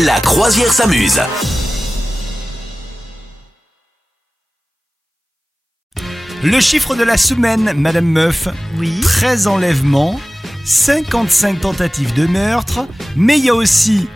La croisière s'amuse. Le chiffre de la semaine, Madame Meuf. Oui. 13 enlèvements, 55 tentatives de meurtre, mais il y a aussi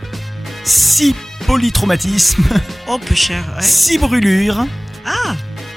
6 polytraumatismes, Oh, peu cher. ouais. 6 brûlures, Ah,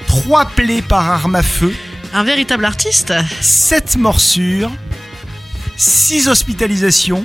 3 plaies par arme à feu, un véritable artiste. 7 morsures, 6 hospitalisations,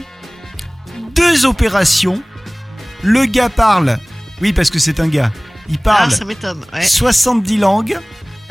2 opérations. Le gars parle, oui parce que c'est un gars, il Ah, parle ça m'étonne. Ouais. 70 langues.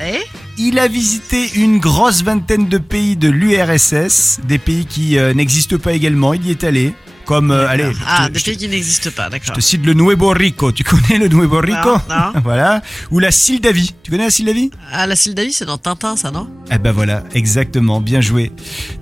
Eh Il a visité une grosse vingtaine de pays de l'URSS, des pays qui euh, n'existent pas également. Il y est allé. Comme, euh, allez, je ah, des je pays qui n'existent pas, je d'accord. te cite le Nuevo Rico. Tu connais le Nuevo Rico? Non, non. Voilà. Ou la Sildavie. Tu connais la Sildavie Ah, la Sildavie, c'est dans Tintin, ça, non? Eh ben voilà, exactement, bien joué.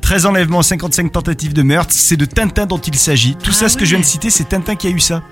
13 enlèvements, 55 tentatives de meurtre, c'est de Tintin dont il s'agit. Tout Ah ça, ce que je viens de citer, c'est Tintin qui a eu ça.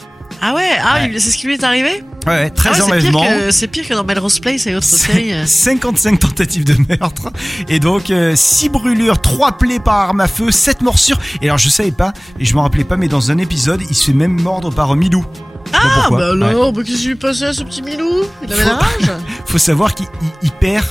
Ah ouais, ah, Ouais. c'est ce qui lui est arrivé Ouais, ouais, 13 Ah ouais, c'est pire, enlèvements. que, c'est pire que dans Melrose Place et autres séries. euh. 55 tentatives de meurtre et donc 6 brûlures, 3 plaies par arme à feu, 7 morsures. Et alors je savais pas, et je m'en rappelais pas, mais dans un épisode, il se fait même mordre par un milou. Ah, bah Ouais. alors, bah, qu'est-ce qui lui passait à ce petit Milou? Il avait la Faut- rage Faut savoir qu'il il- il perd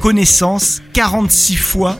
connaissance 46 fois.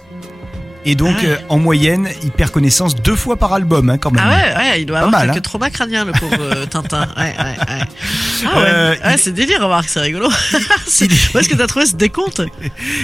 Et donc, Ah ouais. euh, en moyenne, il perd connaissance deux fois par album, hein, quand même. Ah ouais, ouais, il doit Pas avoir mal, quelques hein. traumas crâniens, le pauvre euh, Tintin. Ouais. Ah ouais, Euh, il- c'est délire, remarque, c'est rigolo. Est- Où est-ce que t'as trouvé ce décompte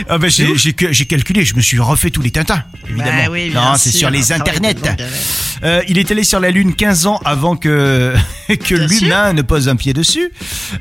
Ah bah, j'ai calculé, je me suis refait tous les Tintins, évidemment. Bah oui, non, c'est sur les de internets. Euh, il est allé sur la Lune 15 ans avant que, que l'humain ne pose un pied dessus.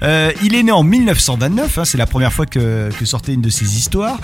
Euh, il est né en 1929, hein, c'est la première fois que, que sortait une de ses histoires.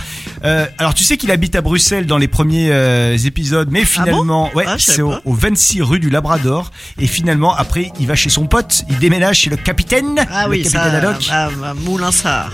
Euh, alors tu sais qu'il habite à Bruxelles dans les premiers euh, épisodes, mais finalement, ouais, Ah, je savais c'est au, pas. au 26 rue du Labrador. Et finalement, après, il va chez son pote, il déménage chez le capitaine, Ah le oui, capitaine ça, Haddock. ah.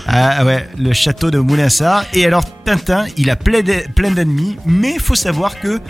Ah ouais, le château de Moulinsart. Et alors Tintin, il a plein de- plein d'ennemis, mais faut savoir que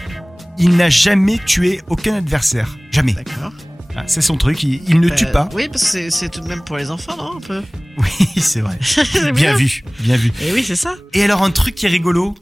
il n'a jamais tué aucun adversaire. Jamais. D'accord. Ah, c'est son truc, il, il ne tue Euh, pas. Oui, parce que c'est- tout de même pour les enfants, non Un peu Oui, c'est vrai. Bien vu, bien vu. Et oui, c'est ça. Et alors un truc qui est rigolo,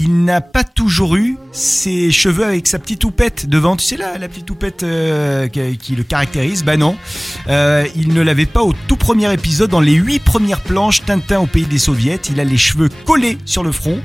il n'a pas toujours eu ses cheveux avec sa petite toupette devant. Tu sais là, la petite toupette euh, qui, qui le caractérise? Bah non, Euh, il ne l'avait pas au tout premier épisode. Dans les huit premières planches, Tintin au pays des soviets, il a les cheveux collés sur le front.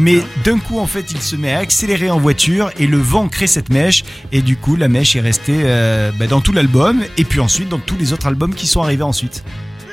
Mais d'un coup, en fait, il se met à accélérer en voiture et le vent crée cette mèche. Et du coup, la mèche est restée euh, bah, dans tout l'album et puis ensuite dans tous les autres albums qui sont arrivés ensuite.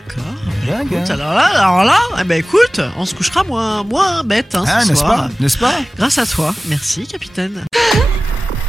D'accord. Dingue, Écoute, hein alors là, alors là, eh ben écoute, on se couchera moins, moins bête hein, Ah, ce n'est-ce soir. pas? N'est-ce pas? Grâce à toi. Merci, capitaine.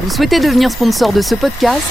Vous souhaitez devenir sponsor de ce podcast?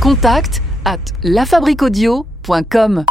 Contact à lafabriquaudio.com.